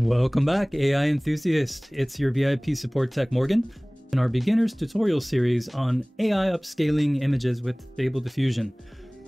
Welcome back, AI enthusiast. It's your VIP support tech Morgan in our beginners tutorial series on AI upscaling images with Stable Diffusion.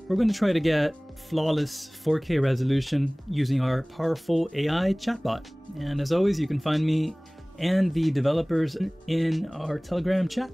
We're going to try to get flawless 4K resolution using our powerful AI chatbot. And as always, you can find me and the developers in our Telegram chat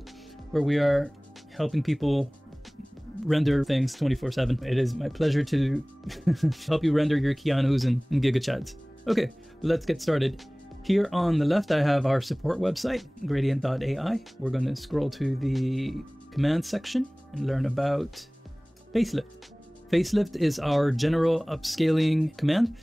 where we are helping people render things 24 7. It is my pleasure to help you render your Keanu's and, GigaChads. Okay, let's get started. Here on the left, I have our support website, graydient.ai. We're going to scroll to the command section and learn about facelift. Facelift is our general upscaling command.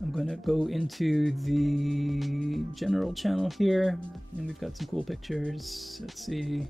I'm going to go into the general channel here, and we've got some cool pictures. Let's see.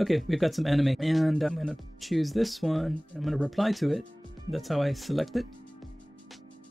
Okay, we've got some anime, and I'm going to choose this one. I'm going to reply to it. That's how I select it.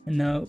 And now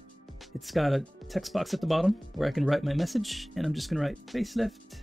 it's got a text box at the bottom where I can write my message, and I'm just going to write facelift.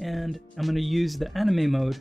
And I'm going to use the anime mode,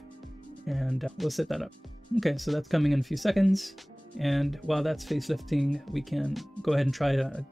and uh, we'll set that up. Okay, so that's coming in a few seconds. And while that's facelifting, we can go ahead and try a,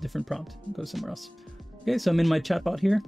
different prompt go somewhere else. Okay, so I'm in my chatbot here.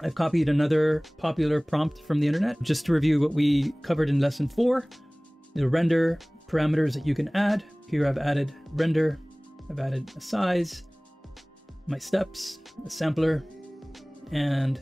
I've copied another popular prompt from the internet just to review what we covered in lesson four, the render parameters that you can add. Here I've added render, I've added a size, my steps, a sampler, and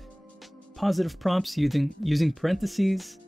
positive prompts using, using parentheses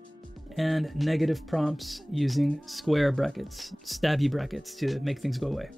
and negative prompts using square brackets, stabby brackets to make things go away.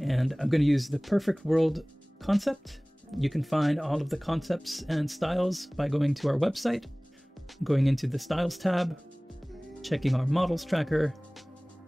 And I'm going to use the perfect world concept. You can find all of the concepts and styles by going to our website, going into the styles tab, checking our models tracker,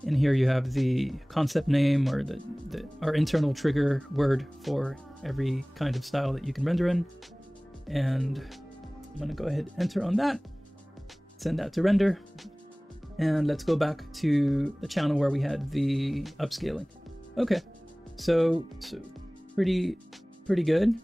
and here you have the concept name or the, the our internal trigger word for every kind of style that you can render in. And I'm going to go ahead enter on that send that to render. And let's go back to the channel where we had the upscaling. Okay, so, so pretty, pretty good.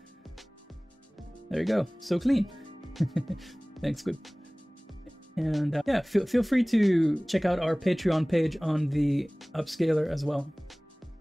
There you go, so clean. Thanks, good. And uh, yeah, feel, feel free to check out our Patreon page on the upscaler as well.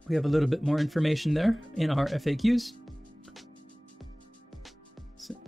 We have a little bit more information there in our FAQs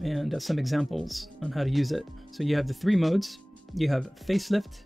and uh, some examples on how to use it. So you have the three modes you have facelift,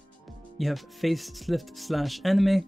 you have facelift slash anime,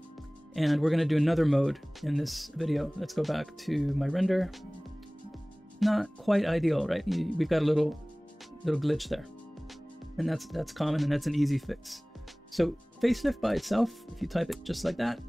and we're gonna do another mode in this video. Let's go back to my render. Not quite ideal, right? We've got a little, little glitch there. And that's, that's common and that's an easy fix. So facelift by itself, if you type it just like that,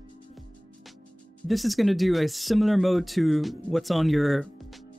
this is gonna do a similar mode to what's on your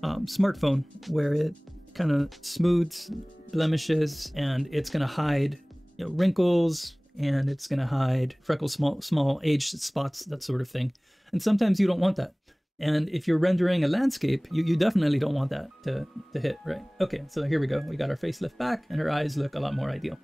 um, smartphone where it kind of smooths blemishes and it's going to hide you know, wrinkles and it's going to hide freckles, small, small age spots, that sort of thing. And sometimes you don't want that. And if you're rendering a landscape, you, you definitely don't want that to, to hit, right? Okay, so here we go. We got our facelift back and her eyes look a lot more ideal.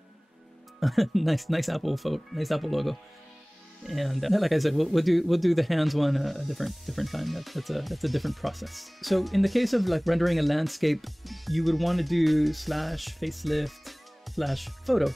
nice, nice Apple photo, nice Apple logo. And uh, like I said, we'll, we'll do we'll do the hands one a, a different different time. That, that's a that's a different process. So in the case of like rendering a landscape, you would want to do slash facelift slash photo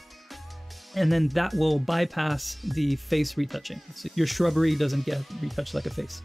and then that will bypass the face retouching. So your shrubbery doesn't get retouched like a face.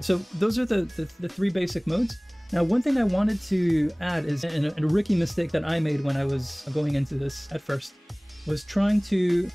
So those are the, the, the three basic modes. Now, one thing I wanted to add is, and a, and a rookie mistake that I made when I was going into this at first, was trying to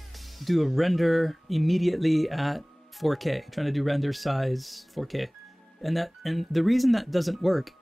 do a render immediately at 4K, trying to do render size 4K. And that and the reason that doesn't work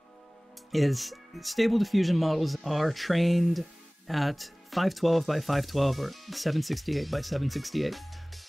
is stable diffusion models are trained at 512 by 512 or 768 by 768.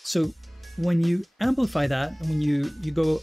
So when you amplify that, and when you, you go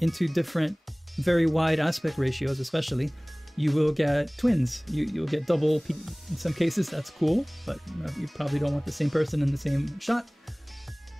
into different very wide aspect ratios, especially, you will get twins. You, you'll get double. In some cases, that's cool, but you probably don't want the same person in the same shot.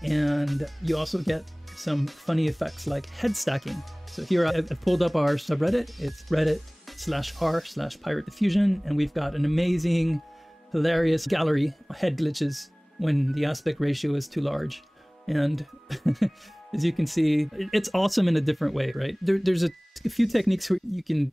And you also get some funny effects like head stacking. So here I've pulled up our subreddit. It's reddit slash r slash pirate diffusion, and we've got an amazing hilarious gallery head glitches when the aspect ratio is too large. And as you can see, it's awesome in a different way, right? There, there's a, a few techniques where you can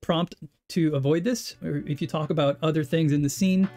prompt to avoid this, or if you talk about other things in the scene,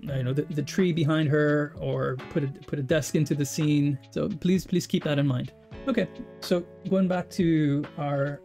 you know, the, the tree behind her, or put a, put a desk into the scene. So please, please keep that in mind. Okay, so going back to our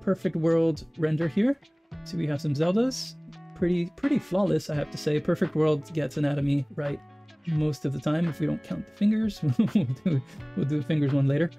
perfect world render here. So we have some Zeldas, pretty pretty flawless, I have to say. Perfect world gets anatomy right most of the time if we don't count the fingers. we'll do we'll do the fingers one later.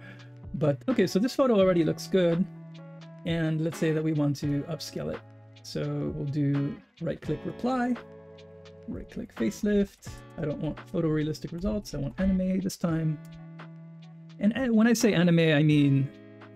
But okay, so this photo already looks good. And let's say that we want to upscale it. So we'll do right click reply, right click facelift. I don't want photorealistic results. I want anime this time. And when I say anime, I mean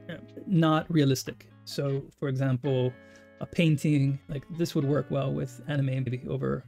uh, not realistic. So for example, a painting like this would work well with anime maybe over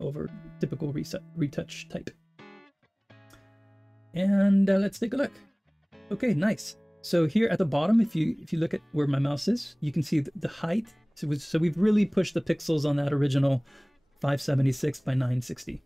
over typical reset retouch type. And uh, let's take a look. Okay, nice. So here at the bottom, if you if you look at where my mouse is, you can see the, height. So, so we've really pushed the pixels on that original 576 by 960.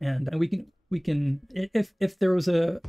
And we can we can if if there was a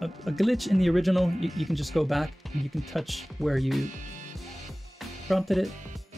a, a glitch in the original, you, you, can just go back and you can touch where you prompted it,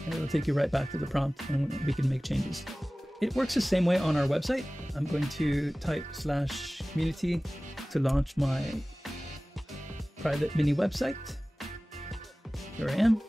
and it'll take you right back to the prompt, and we can make changes. It works the same way on our website. I'm going to type slash community to launch my private mini website. Here I am.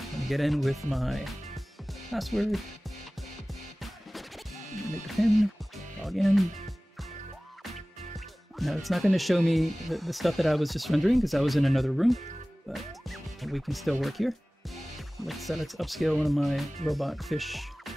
I'm gonna get in with my password. Make a pin, log in. Now it's not going to show me the, the, stuff that I was just rendering because I was in another room, but we can still work here. Let's uh, let's upscale one of my robot fish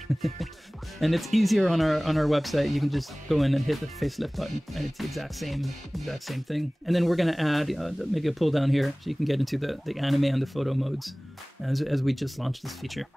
and it's easier on our on our website. You can just go in and hit the facelift button, and it's the exact same exact same thing. And then we're going to add uh, maybe a pull down here, so you can get into the the anime and the photo modes as as we just launched this feature.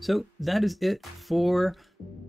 So that is it for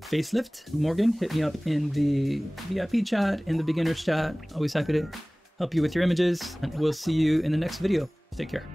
facelift. Morgan, hit me up in the VIP chat, in the beginners chat. Always happy to help you with your images, and we'll see you in the next video. Take care.